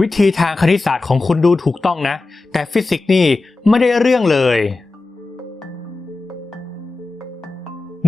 วิธีทางคณิตศาสตร์ของคุณดูถูกต้องนะ แต่ฟิสิกส์นี่ไม่ได้เรื่องเลย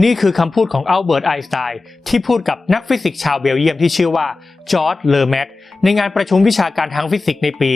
นี่คือคำพูดของอัลเบิร์ตไอน์สไตน์ที่พูดกับนักฟิสิกส์ชาวเบลเยียมที่ชื่อว่าจอร์จเลอแมกในงานประชุมวิชาการทางฟิสิกส์ในปี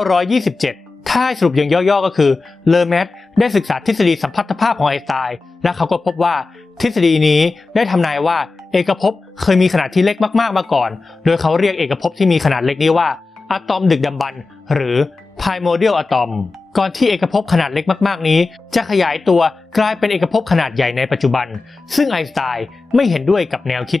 1927 ถ้าสรุปอย่างย่อๆก็คือเลอแมกได้ศึกษาทฤษฎีสัมพัทธภาพของไอน์สไตน์และเขาก็พบว่าทฤษฎีนี้ได้ทำนายว่า เอกภพเคยมีขนาดที่เล็กมากๆมาก่อน โดยเขาเรียกเอกภพที่มีขนาดเล็กนี้ว่าอะตอมดึกดำบรรพ์หรือ primordial atom ก่อนที่เอกภพขนาดเล็กมากๆนี้ จะขยายตัวกลายเป็นเอกภพขนาดใหญ่ในปัจจุบัน ซึ่งไอน์สไตน์ไม่เห็นด้วยกับแนวคิด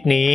นี้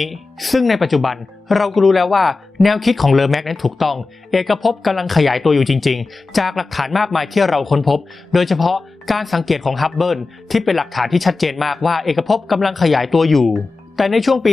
ซึ่งในปัจจุบันเราก็รู้แล้วว่าแนวคิดของเลอแม็กนั้นถูกต้อง เอกภพกำลังขยายตัวอยู่จริง ๆ จากหลักฐานมากมายที่เราค้นพบ โดยเฉพาะการสังเกตของฮับเบิลที่เป็นหลักฐานที่ชัดเจนมากว่าเอกภพกำลังขยายตัวอยู่ แต่ในช่วงปี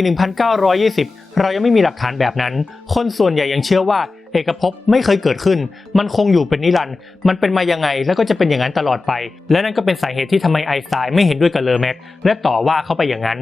1920 เรายังไม่มีหลักฐานแบบนั้น คนส่วนใหญ่ยังเชื่อว่า เอกภพไม่เคยเกิดขึ้น มันคงอยู่เป็นนิรันด์มันเป็นมายังไงแล้วก็จะเป็นอย่างนั้นตลอดไป และนั่นก็เป็นสาเหตุที่ทำไมไอน์สไตน์ไม่เห็นด้วยกับเลอแม็กและต่อว่าเขาไปอย่างนั้น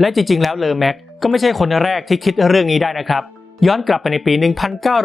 และจริง ๆ แล้วเลอแม็กก็ไม่ใช่คนแรกที่คิดเรื่องนี้ได้นะครับ ย้อนกลับไปในปี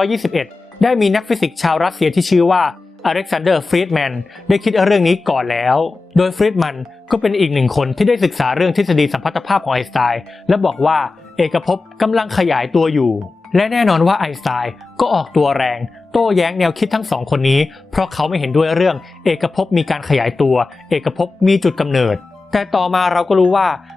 1921 ได้มีนักฟิสิกส์ชาวรัสเซียที่ชื่อว่า อเล็กซานเดอร์ฟรีดแมนได้คิดเรื่องนี้ก่อนแล้ว โดยฟรีดมันก็เป็นอีกหนึ่งคนที่ได้ศึกษาเรื่องทฤษฎีสัมพัทธภาพของไอน์สไตน์และบอกว่าเอกภพกำลังขยายตัวอยู่ และแน่นอนว่าไอน์สไตน์ก็ออกตัวแรง โต้แย้งแนวคิดทั้งสองคนนี้ เพราะเขาไม่เห็นด้วยเรื่อง เอกภพมีการขยายตัว เอกภพมีจุดกำเนิดแต่ต่อมาเราก็รู้ว่า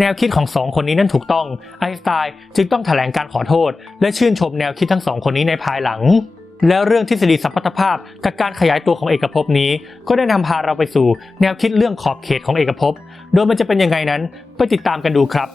แนวคิดของสองคนนี้นั้นถูกต้อง ไอน์สไตน์จึงต้องแถลงการขอโทษ และชื่นชมแนวคิดทั้งสองคนนี้ในภายหลัง แล้วเรื่องทฤษฎีสัมพัทธภาพกับการขยายตัวของเอกภพนี้ ก็ได้นำพาเราไปสู่แนวคิดเรื่องขอบเขตของเอกภพ โดยมันจะเป็นยังไงนั้นไปติดตามกันดูครับ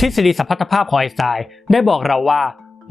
ทฤษฎีสัมพัทธภาพของไอน์สไตน์ได้บอกเราว่า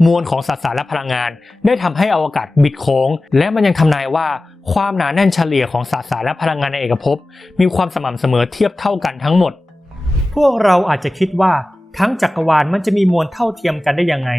มวลของสสารและพลังงาน ได้ทำให้อวกาศบิดโค้ง และมันยังทำนายว่าความหนาแน่นเฉลี่ยของสสารและพลังงานในเอกภพมีความสม่ำเสมอเทียบเท่ากันทั้งหมด พวกเราอาจจะคิดว่าทั้งจักรวาลมันจะมีมวลเท่าเทียมกันได้ยังไง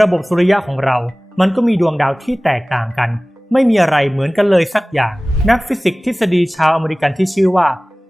ระบบสุริยะของเรา มันก็มีดวงดาวที่แตกต่างกัน ไม่มีอะไรเหมือนกันเลยสักอย่าง นักฟิสิกส์ทฤษฎีชาวอเมริกันที่ชื่อว่า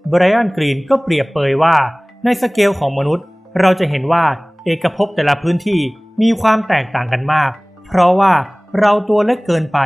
ไบรอันกรีนก็เปรียบเปยว่า ในสเกลของมนุษย์ เราจะเห็นว่าเอกภพแต่ละพื้นที่ มีความแตกต่างกันมาก เพราะว่าเราตัวเล็กเกินไป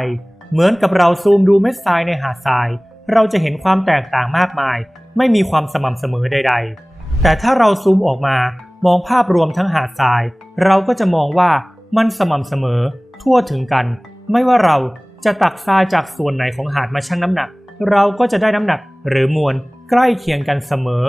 เหมือนกับเราซูมดูเม็ดทรายในหาดทราย เราจะเห็นความแตกต่างมากมาย ไม่มีความสม่ำเสมอใด ๆ แต่ถ้าเราซูมออกมามองภาพรวมทั้งหาดทราย เราก็จะมองว่ามันสม่ำเสมอ ทั่วถึงกัน ไม่ว่าเราจะตักทรายจากส่วนไหนของหาดมาชั่งน้ำหนัก เราก็จะได้น้ำหนักหรือมวลใกล้เคียงกันเสมอ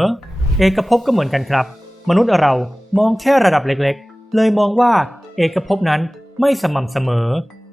เอกภพก็เหมือนกันครับ มนุษย์เรามองแค่ระดับเล็กๆ เลยมองว่าเอกภพนั้นไม่สม่ำเสมอ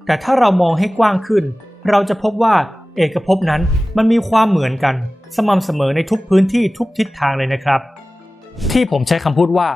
แต่ถ้าเรามองให้กว้างขึ้น เราจะพบว่าเอกภพนั้นมันมีความเหมือนกัน สม่ำเสมอในทุกพื้นที่ทุกทิศทางเลยนะครับ ที่ผมใช้คำพูดว่า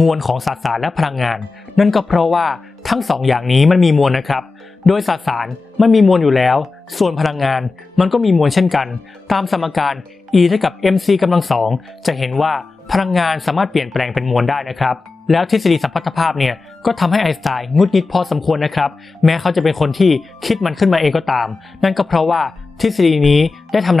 มวลของสสารและพลังงาน นั่นก็เพราะว่าทั้งสองอย่างนี้มันมีมวลนะครับ โดยสสารมันมีมวลอยู่แล้ว ส่วนพลังงานมันก็มีมวลเช่นกัน ตามสมการ E เท่ากับ mc กำลังสองจะเห็นว่าพลังงานสามารถเปลี่ยนแปลงเป็นมวลได้นะครับ แล้วทฤษฎีสัมพัทธภาพเนี่ยก็ทำให้ไอน์สไตน์งุดงิดพอสมควรนะครับ แม้เขาจะเป็นคนที่คิดมันขึ้นมาเองก็ตาม นั่นก็เพราะว่า ทฤษฎีนี้ได้ทำ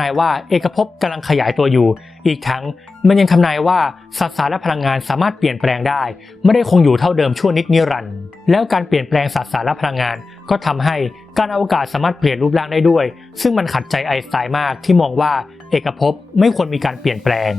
นายว่าเอกภพกำลังขยายตัวอยู่ อีกทั้งมันยังทำนายว่าสสารและพลังงานสามารถเปลี่ยนแปลงได้ ไม่ได้คงอยู่เท่าเดิมชั่วนิดนิรันดร์แล้วการเปลี่ยนแปลงสสารและพลังงาน ก็ทำให้การอวกาศสามารถเปลี่ยนรูปร่างได้ด้วย ซึ่งมันขัดใจไอน์สไตน์มากที่มองว่าเอกภพไม่ควรมีการเปลี่ยนแปลง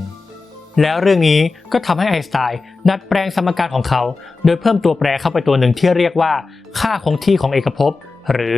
แล้วเรื่องนี้ก็ทำให้ไอน์สไตน์ดัดแปลงสมการของเขา โดยเพิ่มตัวแปรเข้าไปตัวหนึ่งที่เรียกว่า ค่าคงที่ของเอกภพหรือ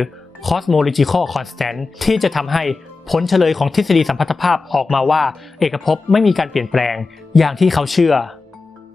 cosmological constant ที่จะทำให้ผลเฉลยของทฤษฎีสัมพัทธภาพออกมาว่า เอกภพไม่มีการเปลี่ยนแปลงอย่างที่เขาเชื่อ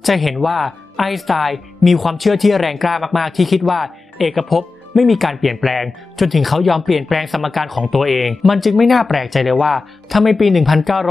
จะเห็นว่าไอน์สไตน์มีความเชื่อที่แรงกล้ามากๆ ที่คิดว่าเอกภพไม่มีการเปลี่ยนแปลง จนถึงเขายอมเปลี่ยนแปลงสมการของตัวเอง มันจึงไม่น่าแปลกใจเลยว่าทำไมปี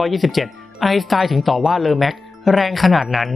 1927 ไอน์สไตน์ถึงต่อว่าเลอแม็กแรงขนาดนั้น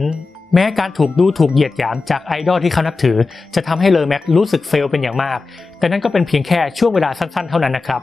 แม้การถูกดูถูกเหยียดหยามจากไอดอลที่เขานับถือ จะทำให้เลอแม็กรู้สึกเฟลเป็นอย่างมาก แต่นั่นก็เป็นเพียงแค่ช่วงเวลาสั้นๆ เท่านั้นนะครับ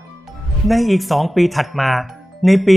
ในอีก 2 ปีถัดมา ในปี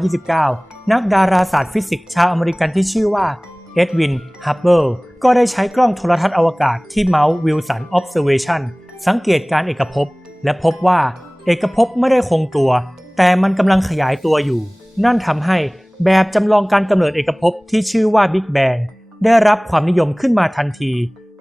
1929 นักดาราศาสตร์ฟิสิกส์ชาวอเมริกันที่ชื่อว่าเอ็ดวิน ฮับเบิล ก็ได้ใช้กล้องโทรทัศน์อวกาศที่เมาส์วิลสันออ s เ r v a t i o n สังเกตการเอกภพ และพบว่าเอกภพไม่ได้คงตัว แต่มันกำลังขยายตัวอยู่ นั่นทำให้ แบบจำลองการกำเนิดเอกภพที่ชื่อว่าบิ๊กแบงได้รับความนิยมขึ้นมาทันที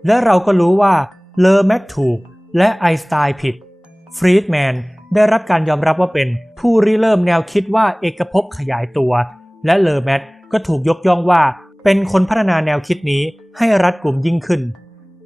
และเราก็รู้ว่าเลอแมทถูก และไอสไตน์ผิดฟรีดแมนได้รับการยอมรับว่าเป็นผู้ริเริ่มแนวคิดว่าเอกภพขยายตัว และเลอแมทก็ถูกยกย่องว่าเป็นคนพัฒนาแนวคิดนี้ให้รัดกลุ่มยิ่งขึ้น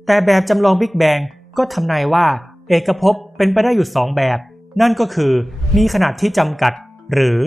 แต่แบบจำลองบิ๊กแบงก็ทำนายว่าเอกภพเป็นไปได้อยู่สองแบบ นั่นก็คือมีขนาดที่จำกัด หรือ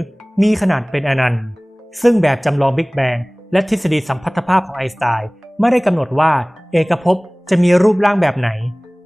มีขนาดเป็นอนันต์ ซึ่งแบบจำลองบิ๊กแบงและทฤษฎีสัมพัทธภาพของไอน์สไตน์ไม่ได้กำหนดว่าเอกภพจะมีรูปร่างแบบไหน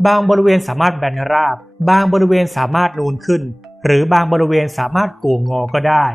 บางบริเวณสามารถแบนราบ บางบริเวณสามารถนูนขึ้น หรือบางบริเวณสามารถโก่งงอก็ได้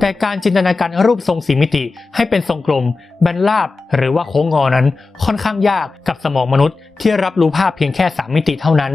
แต่การจินตนาการรูปทรงสีมิติให้เป็นทรงกลม แบนราบ หรือว่าโค้งงอนั้นค่อนข้างยากกับสมองมนุษย์ ที่รับรู้ภาพเพียงแค่ 3 มิติเท่านั้น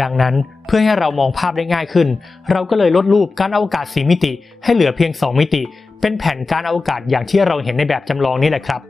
ดังนั้นเพื่อให้เรามองภาพได้ง่ายขึ้น เราก็เลยลดรูปการอวกาศสีมิติ ให้เหลือเพียง 2 มิติ เป็นแผ่นการอวกาศอย่างที่เราเห็นในแบบจำลองนี้แหละครับ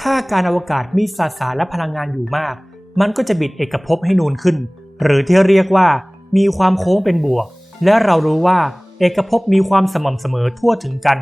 ถ้าการอวกาศมีสสารและพลังงานอยู่มาก มันก็จะบิดเอกภพให้นูนขึ้น หรือที่เรียกว่า มีความโค้งเป็นบวก และเรารู้ว่าเอกภพมีความสม่ำเสมอทั่วถึงกัน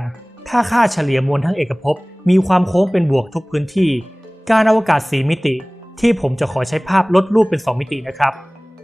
ถ้าค่าเฉลี่ยมวลทั้งเอกภพมีความโค้งเป็นบวกทุกพื้นที่ การอวกาศสีมิติ ที่ผมจะขอใช้ภาพลดรูปเป็น 2 มิตินะครับ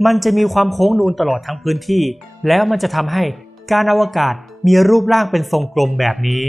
มันจะมีความโค้งนูนตลอดทั้งพื้นที่ แล้วมันจะทำให้ การอวกาศมีรูปร่างเป็นทรงกลมแบบนี้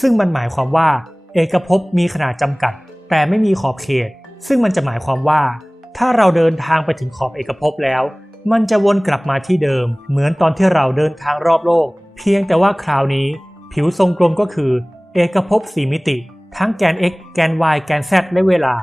ซึ่งมันหมายความว่า เอกภพมีขนาดจำกัด แต่ไม่มีขอบเขต ซึ่งมันจะหมายความว่า ถ้าเราเดินทางไปถึงขอบเอกภพแล้ว มันจะวนกลับมาที่เดิม เหมือนตอนที่เราเดินทางรอบโลก เพียงแต่ว่าคราวนี้ ผิวทรงกลมก็คือ เอกภพสี่มิติ ทั้งแกน x แกน y แกน z และเวลา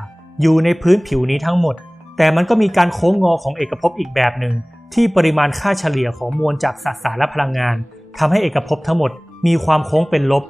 อยู่ในพื้นผิวนี้ทั้งหมด แต่มันก็มีการโค้งงอของเอกภพอีกแบบหนึ่ง ที่ปริมาณค่าเฉลี่ยของมวลจากสสารและพลังงานทำให้เอกภพทั้งหมดมีความโค้งเป็นลบ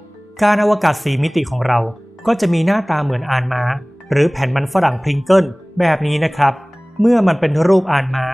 การอวกาศสีมิติของเรา ก็จะมีหน้าตาเหมือนอานม้า หรือแผ่นมันฝรั่งพริงเกิลแบบนี้นะครับ เมื่อมันเป็นรูปอานม้า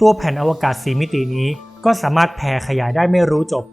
ตัวแผ่นอวกาศสีมิตินี้ ก็สามารถแผ่ขยายได้ไม่รู้จบ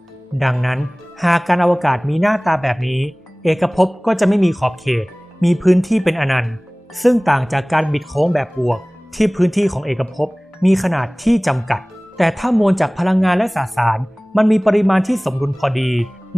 ดังนั้น หากการอวกาศมีหน้าตาแบบนี้ เอกภพก็จะไม่มีขอบเขต มีพื้นที่เป็นอนันต์ ซึ่งต่างจากการบิดโค้งแบบบวก ที่พื้นที่ของเอกภพ มีขนาดที่จำกัด แต่ถ้ามวลจากพลังงานและสสาร มันมีปริมาณที่สมดุลพอดี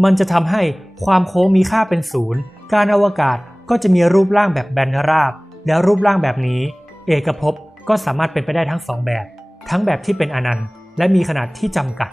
มันจะทำให้ความโค้งมีค่าเป็นศูนย์ การอวกาศก็จะมีรูปร่างแบบแบนราบ และรูปร่างแบบนี้ เอกภพก็สามารถเป็นไปได้ทั้งสองแบบ ทั้งแบบที่เป็นอนันต์ และมีขนาดที่จำกัด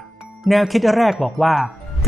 แนวคิดแรกบอกว่า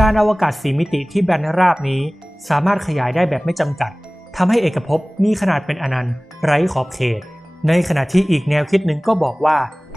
การอวกาศสีมิติที่แบนราบนี้ สามารถขยายได้แบบไม่จำกัดทำให้เอกภพมีขนาดเป็นอนันต์ ไร้ขอบเขต ในขณะที่อีกแนวคิดหนึ่งก็บอกว่า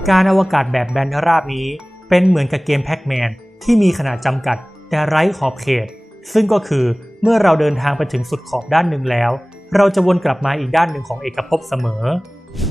การอวกาศแบบแบนราบนี้ เป็นเหมือนกับเกมแพ็กแมนที่มีขนาดจำกัดแต่ไร้ขอบเขต ซึ่งก็คือเมื่อเราเดินทางไปถึงสุดขอบด้านหนึ่งแล้ว เราจะวนกลับมาอีกด้านหนึ่งของเอกภพเสมอ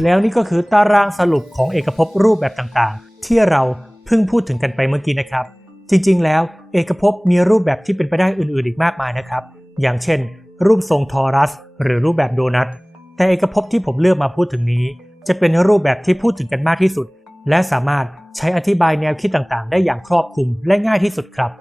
แล้วนี่ก็คือตารางสรุปของเอกภพรูปแบบต่างๆ ที่เราเพิ่งพูดถึงกันไปเมื่อกี้นะครับ จริงๆ แล้วเอกภพมีรูปแบบที่เป็นไปได้อื่นๆ อีกมากมายนะครับ อย่างเช่น รูปทรงทอรัส หรือรูปแบบโดนัทแต่เอกภพที่ผมเลือกมาพูดถึงนี้ จะเป็นรูปแบบที่พูดถึงกันมากที่สุด และสามารถใช้อธิบายแนวคิดต่างๆ ได้อย่างครอบคลุมและง่ายที่สุดครับ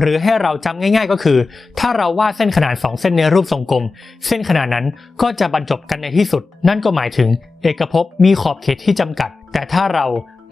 หรือให้เราจำง่ายๆก็คือ ถ้าเราวาดเส้นขนาด 2 เส้นในรูปทรงกลม เส้นขนาดนั้นก็จะบรรจบกันในที่สุด นั่นก็หมายถึง เอกภพมีขอบเขตที่จำกัด แต่ถ้าเรา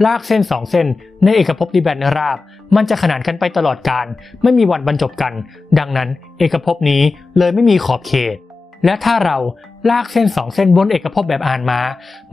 ลากเส้น 2 เส้น ในเอกภพที่แบนราบ มันจะขนานกันไปตลอดการ ไม่มีวันบรรจบกัน ดังนั้น เอกภพนี้เลยไม่มีขอบเขต และถ้าเราลากเส้น 2 เส้นบนเอกภพแบบอ่านมา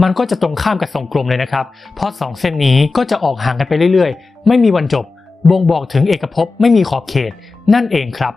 มันก็จะตรงข้ามกับทรงกลมเลยนะครับ เพราะ 2 เส้นนี้ก็จะออกห่างกันไปเรื่อยๆ ไม่มีวันจบ บ่งบอกถึงเอกภพไม่มีขอบเขต นั่นเองครับ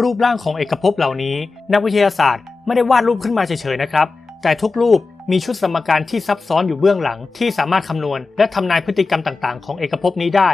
รูปร่างของเอกภพเหล่านี้ นักวิทยาศาสตร์ไม่ได้วาดรูปขึ้นมาเฉยๆนะครับ แต่ทุกรูปมีชุดสมการที่ซับซ้อนอยู่เบื้องหลัง ที่สามารถคำนวณ และทำนายพฤติกรรมต่างๆ ของเอกภพนี้ได้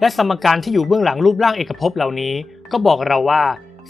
และสมการที่อยู่เบื้องหลังรูปร่างเอกภพเหล่านี้ ก็บอกเราว่า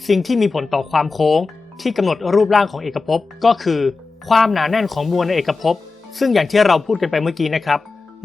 สิ่งที่มีผลต่อความโค้ง ที่กำหนดรูปร่างของเอกภพก็คือ ความหนาแน่นของมวลในเอกภพซึ่งอย่างที่เราพูดกันไปเมื่อกี้นะครับ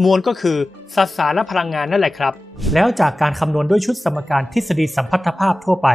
มวลก็คือสสารและพลังงานนั่นแหละครับ แล้วจากการคำนวณด้วยชุดสมการทฤษฎีสัมพัทธภาพทั่วไป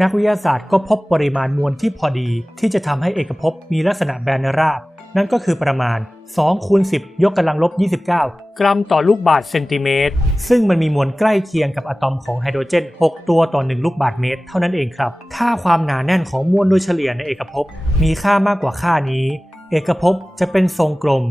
นักวิทยาศาสตร์ก็พบปริมาณมวลที่พอดี ที่จะทำให้เอกภพมีลักษณะแบนราบ นั่นก็คือประมาณ2คูณ10 ยกกำลังลบ 29 กรัมต่อลูกบาศก์เซนติเมตร ซึ่งมันมีมวลใกล้เคียงกับอะตอมของไฮโดรเจน 6 ตัวต่อ 1 ลูกบาศก์เมตร เท่านั้นเองครับ ถ้าความหนาแน่นของมวลโดยเฉลี่ยในเอกภพมีค่ามากกว่าค่านี้ เอกภพจะเป็นทรงกลม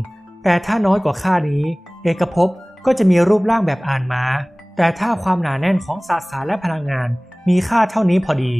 แต่ถ้าน้อยกว่าค่านี้ เอกภพก็จะมีรูปร่างแบบอ่านม้า แต่ถ้าความหนาแน่นของสสารและพลังงาน มีค่าเท่านี้พอดี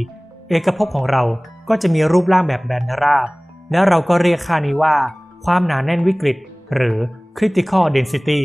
เอกภพของเราก็จะมีรูปร่างแบบแบนราบ และเราก็เรียกค่านี้ว่า ความหนาแน่นวิกฤต หรือ critical density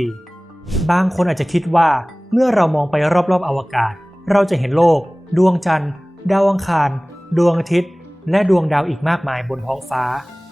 บางคนอาจจะคิดว่า เมื่อเรามองไปรอบๆอวกาศ เราจะเห็นโลก ดวงจันทร์ ดาวอังคาร ดวงอาทิตย์ และดวงดาวอีกมากมายบนท้องฟ้า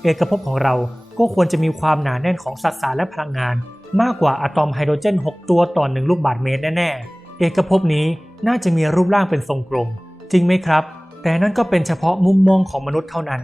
เอกภพของเราก็ควรจะมีความหนาแน่นของสสารและพลังงาน มากกว่าอะตอมไฮโดรเจน 6 ตัวต่อหนึ่งลูกบาศก์เมตรแน่ๆ เอกภพนี้น่าจะมีรูปร่างเป็นทรงกลม จริงไหมครับ แต่นั่นก็เป็นเฉพาะมุมมองของมนุษย์เท่านั้น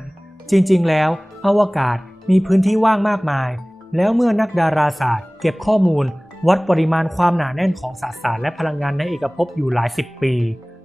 จริงๆ แล้ว อวกาศมีพื้นที่ว่างมากมาย แล้วเมื่อนักดาราศาสตร์ เก็บข้อมูล วัดปริมาณความหนาแน่นของสสารและพลังงานในเอกภพอยู่หลายสิบปี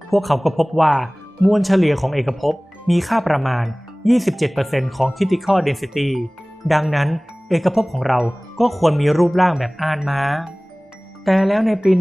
พวกเขาก็พบว่ามวลเฉลี่ยของเอกภพมีค่าประมาณ 27%ของ critical density ดังนั้นเอกภพของเราก็ควรมีรูปร่างแบบอ่านม้า แต่แล้วในปี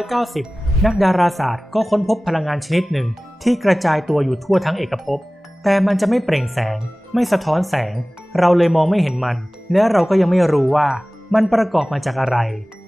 1990 นักดาราศาสตร์ก็ค้นพบพลังงานชนิดหนึ่งที่กระจายตัวอยู่ทั่วทั้งเอกภพ แต่มันจะไม่เปล่งแสง ไม่สะท้อนแสง เราเลยมองไม่เห็นมัน และเราก็ยังไม่รู้ว่ามันประกอบมาจากอะไร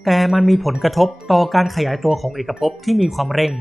แต่มันมีผลกระทบต่อการขยายตัวของเอกภพที่มีความเร่ง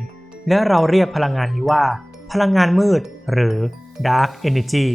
และเราเรียกพลังงานนี้ว่า พลังงานมืด หรือ dark energy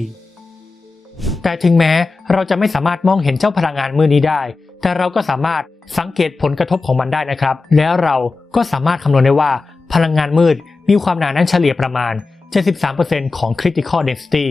แต่ถึงแม้เราจะไม่สามารถมองเห็นเจ้าพลังงานมืดนี้ได้ แต่เราก็สามารถสังเกตผลกระทบของมันได้นะครับ แล้วเราก็สามารถคำนวณได้ว่าพลังงานมืดมีความหนาแน่นเฉลี่ยประมาณ 73%ของ critical density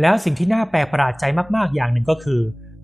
แล้วสิ่งที่น่าแปลกประหลาดใจมาก ๆ อย่างหนึ่งก็คือ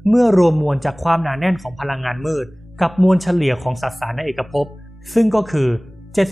เมื่อรวมมวลจากความหนาแน่นของพลังงานมืด กับมวลเฉลี่ยของสสารในเอกภพ ซึ่งก็คือ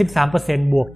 73%บวก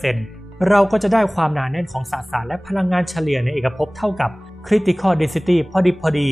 27%เราก็จะได้ความหนาแน่นของสสารและพลังงานเฉลี่ยในเอกภพเท่ากับ critical density พอดีพอดี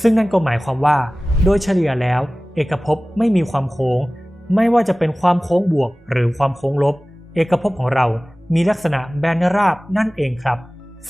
ซึ่งนั่นก็หมายความว่า โดยเฉลี่ยแล้ว เอกภพไม่มีความโค้ง ไม่ว่าจะเป็นความโค้งบวกหรือความโค้งลบ เอกภพของเรา มีลักษณะแบนราบนั่นเองครับ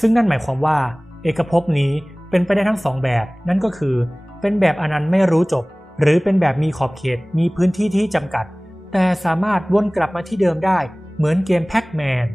ซึ่งนั่นหมายความว่า เอกภพนี้เป็นไปได้ทั้งสองแบบ นั่นก็คือ เป็นแบบอนันต์ไม่รู้จบ หรือเป็นแบบมีขอบเขตมีพื้นที่ที่จำกัด แต่สามารถวนกลับมาที่เดิมได้เหมือนเกมแพ็กแมน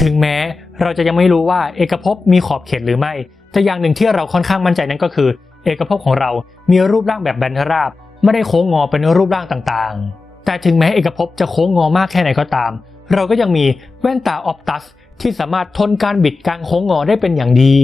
ถึงแม้เราจะยังไม่รู้ว่าเอกภพมีขอบเขตหรือไม่ แต่อย่างหนึ่งที่เราค่อนข้างมั่นใจนั่นก็คือ เอกภพของเรา มีรูปร่างแบบแบนราบ ไม่ได้โค้งงอเป็นรูปร่างต่างๆ แต่ถึงแม้เอกภพจะโค้งงอมากแค่ไหนก็ตาม เราก็ยังมีแว่นตาออปตัสที่สามารถทนการบิดการโค้งงอได้เป็นอย่างดี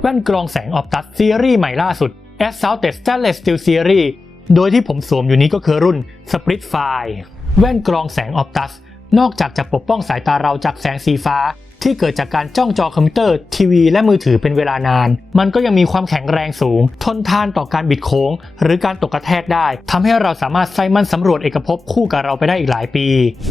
แว่นกรองแสงออปตัสซีรีส์ใหม่ล่าสุด a s s a u t e d Stainless Steel Series โดยที่ผมสวมอยู่นี้ก็คือรุ่น Split Fire แว่นกรองแสงออปตัสนอกจากจะปกป้องสายตาเราจากแสงสีฟ้า ที่เกิดจากการจ้องจอคอมพิวเตอร์ ทีวีและมือถือเป็นเวลานาน มันก็ยังมีความแข็งแรงสูง ทนทานต่อการบิดโค้ง หรือการตกกระแทกได้ทำให้เราสามารถไซมันสำรวจเอกภพคู่กับเราไปได้อีกหลายปี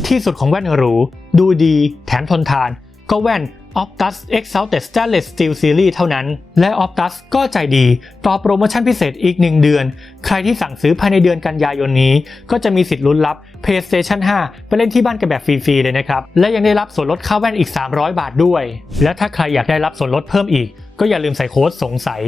ที่สุดของแว่นหรู ดูดี แถมทนทาน ก็แว่น Optus Exalted Stainless Steel Series เท่านั้น และ Optus ก็ใจดีต่อโปรโมชั่นพิเศษอีก 1 เดือน ใครที่สั่งซื้อภายในเดือนกันยายนนี้ ก็จะมีสิทธิ์ลุ้นรับ PlayStation 5 ไปเล่นที่บ้านกันแบบฟรีๆ เลยนะครับ และยังได้รับส่วนลดค่าแว่นอีก 300 บาทด้วย และถ้าใครอยากได้รับส่วนลดเพิ่มอีก ก็อย่าลืมใส่โค้ดสงสัย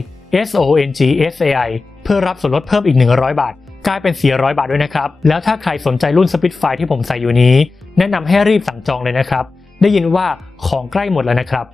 S O N G S A I เพื่อรับส่วนลดเพิ่มอีก 100 บาทกลายเป็น 400 บาทด้วยนะครับ แล้วถ้าใครสนใจรุ่น Spitfire ที่ผมใส่อยู่นี้ แนะนำให้รีบสั่งจองเลยนะครับ ได้ยินว่าของใกล้หมดแล้วนะครับ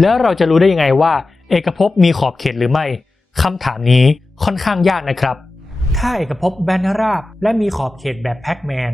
แล้วเราจะรู้ได้ยังไงว่า เอกภพมีขอบเขตหรือไม่คำถามนี้ค่อนข้างยากนะครับ ถ้าเอกภพแบนราบ และมีขอบเขตแบบแพ็กแมน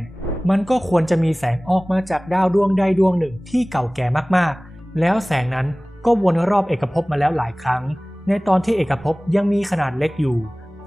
มันก็ควรจะมีแสงออกมาจากดาวดวงใดดวงหนึ่งที่เก่าแก่มากๆ แล้วแสงนั้นก็วนรอบเอกภพมาแล้วหลายครั้ง ในตอนที่เอกภพยังมีขนาดเล็กอยู่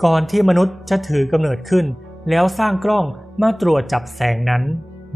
ก่อนที่มนุษย์จะถือกำเนิดขึ้น แล้วสร้างกล้องมาตรวจจับแสงนั้น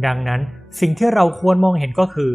ดังนั้น สิ่งที่เราควรมองเห็นก็คือ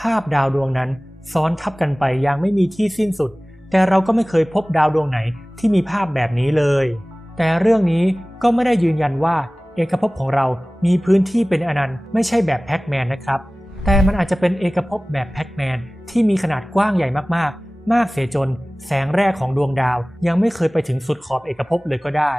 ภาพดาวดวงนั้นซ้อนทับกันไปอย่างไม่มีที่สิ้นสุด แต่เราก็ไม่เคยพบดาวดวงไหนที่มีภาพแบบนี้เลย แต่เรื่องนี้ก็ไม่ได้ยืนยันว่าเอกภพของเรามีพื้นที่เป็นอนันต์ไม่ใช่แบบแพ็กแมนนะครับ แต่มันอาจจะเป็นเอกภพแบบแพ็กแมนที่มีขนาดกว้างใหญ่มากๆ มากเสียจนแสงแรกของดวงดาว ยังไม่เคยไปถึงสุดขอบเอกภพเลยก็ได้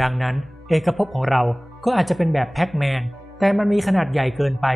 ดังนั้นเอกภพของเราก็อาจจะเป็นแบบแพ็กแมน แต่มันมีขนาดใหญ่เกินไป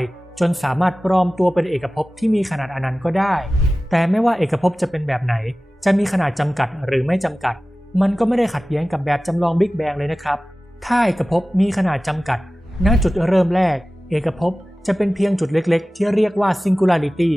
จนสามารถปลอมตัวเป็นเอกภพที่มีขนาดอนันต์ก็ได้ แต่ไม่ว่าเอกภพจะเป็นแบบไหน จะมีขนาดจำกัดหรือไม่จำกัด มันก็ไม่ได้ขัดแย้งกับแบบจำลองบิ๊กแบงเลยนะครับ ถ้าเอกภพมีขนาดจำกัด ณ จุดเริ่มแรก เอกภพจะเป็นเพียงจุดเล็ก ๆ ที่เรียกว่า singularity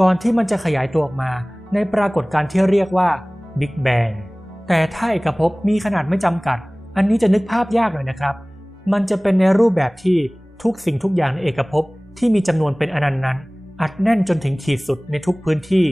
ก่อนที่มันจะขยายตัวออกมา ในปรากฏการณ์ที่เรียกว่า Big Bang แต่ถ้าเอกภพมีขนาดไม่จำกัด อันนี้จะนึกภาพยากหน่อยนะครับ มันจะเป็นในรูปแบบที่ ทุกสิ่งทุกอย่างในเอกภพที่มีจำนวนเป็นอนันต์นั้น อัดแน่นจนถึงขีดสุดในทุกพื้นที่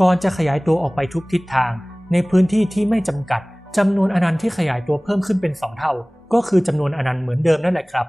ก่อนจะขยายตัวออกไปทุกทิศทาง ในพื้นที่ที่ไม่จำกัดจำนวนอนันต์ที่ขยายตัวเพิ่มขึ้นเป็น 2 เท่า ก็คือจำนวนอนันต์เหมือนเดิมนั่นแหละครับ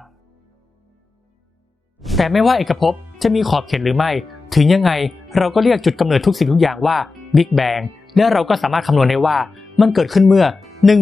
แต่ไม่ว่าเอกภพจะมีขอบเขตหรือไม่ ถึงยังไงเราก็เรียกจุดกำเนิดทุกสิ่งทุกอย่างว่า Big Bang และเราก็สามารถคำนวณได้ว่ามันเกิดขึ้นเมื่อ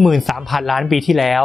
13,000 ล้านปีที่แล้ว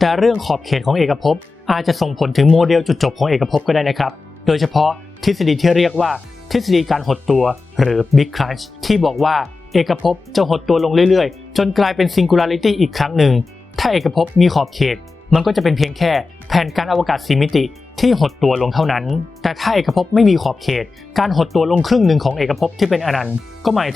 แต่เรื่องขอบเขตของเอกภพ อาจจะส่งผลถึงโมเดลจุดจบของเอกภพก็ได้นะครับ โดยเฉพาะทฤษฎีที่เรียกว่าทฤษฎีการหดตัวหรือ Big Crunch ที่บอกว่าเอกภพจะหดตัวลงเรื่อยๆ จนกลายเป็น Singularity อีกครั้งหนึ่ง ถ้าเอกภพมีขอบเขต มันก็จะเป็นเพียงแค่แผ่นการอวกาศสีมิติที่หดตัวลงเท่านั้น แต่ถ้าเอกภพไม่มีขอบเขต การหดตัวลงครึ่งหนึ่งของเอกภพที่เป็นอนันต์ ก็หมาย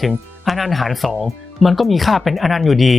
ถึงอนันต์หาร 2 มันก็มีค่าเป็นอนันต์อยู่ดี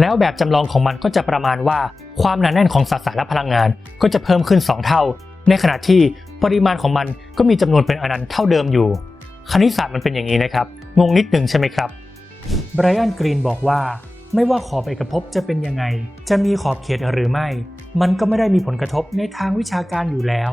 แล้วแบบจำลองของมันก็จะประมาณว่าความหนาแน่นของสสารและพลังงานก็จะเพิ่มขึ้น 2 เท่า ในขณะที่ปริมาณของมันก็มีจำนวนเป็นอนันต์เท่าเดิมอยู่ คณิตศาสตร์มันเป็นอย่างนี้นะครับ งงนิดหนึ่งใช่ไหมครับไบรอันกรีนบอกว่า ไม่ว่าขอบเอกภพจะเป็นยังไง จะมีขอบเขตหรือไม่ มันก็ไม่ได้มีผลกระทบในทางวิชาการอยู่แล้ว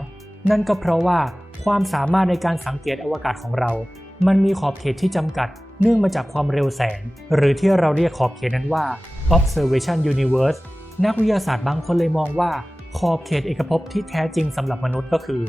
นั่นก็เพราะว่าความสามารถในการสังเกตอวกาศของเรา มันมีขอบเขตที่จำกัด เนื่องมาจากความเร็วแสง หรือที่เราเรียกขอบเขตนั้นว่า observation universe นักวิทยาศาสตร์บางคนเลยมองว่า ขอบเขตเอกภพที่แท้จริงสำหรับมนุษย์ก็คือ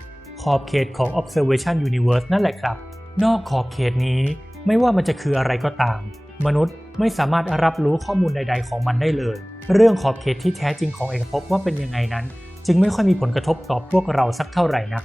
ขอบเขตของ observation universe นั่นแหละครับ นอกขอบเขตนี้ไม่ว่ามันจะคืออะไรก็ตาม มนุษย์ไม่สามารถรับรู้ข้อมูลใด ๆ ของมันได้เลย เรื่องขอบเขตที่แท้จริงของเอกภพว่าเป็นยังไงนั้น จึงไม่ค่อยมีผลกระทบต่อพวกเราสักเท่าไหร่นัก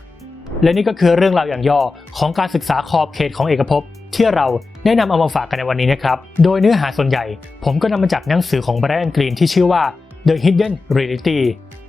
และนี่ก็คือเรื่องราวอย่างย่อของการศึกษาขอบเขตของเอกภพที่เรา ได้นำเอามาฝากกันในวันนี้นะครับ โดยเนื้อหาส่วนใหญ่ ผมก็นำมาจากหนังสือของ Brian Greene ที่ชื่อว่า The Hidden Reality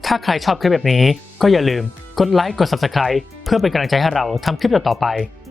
ถ้าใครชอบคลิปแบบนี้ก็อย่าลืมกดไลค์กด Subscribe เพื่อเป็นกำลังใจให้เราทำคลิปต่อไป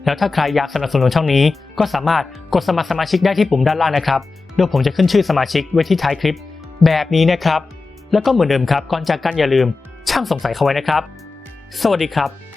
แล้วถ้าใครอยากสนับสนุนช่องนี้ ก็สามารถกดสมัครสมาชิกได้ที่ปุ่มด้านล่างนะครับโดยผมจะขึ้นชื่อสมาชิกไว้ที่ท้ายคลิป แบบนี้นะครับ แล้วก็เหมือนเดิมครับก่อนจากกันอย่าลืม ช่างสงสัยเขาไว้นะครับ สวัสดีครับ